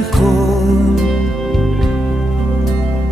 않고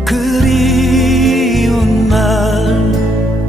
그리운 날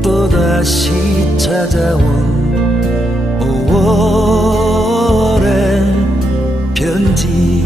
또다시 찾아온 5월의 편지.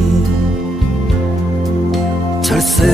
절세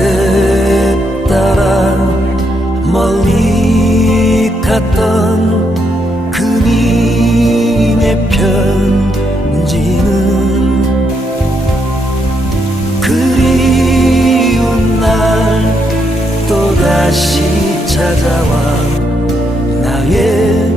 따라 멀리 갔던 그님의 편지는 찾아와. 나의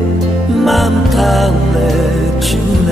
맘 달래주네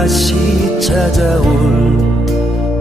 다시 찾아올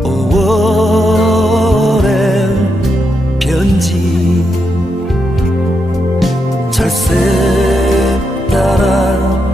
5월의 편지. 절세 따라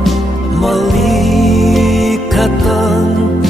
멀리 갔던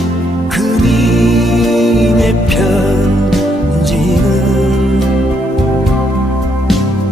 그님의 편지는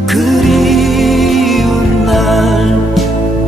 그리운 날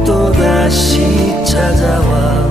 또다시 찾아와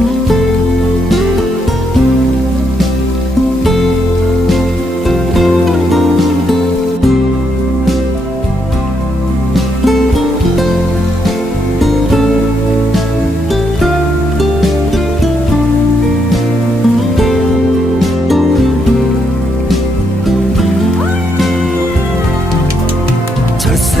절세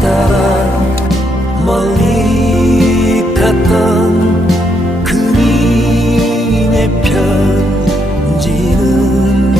따라 멀리 갔던 그님의 편지는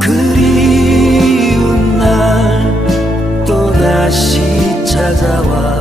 그리운 날 또다시 찾아와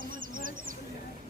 Oh, my God.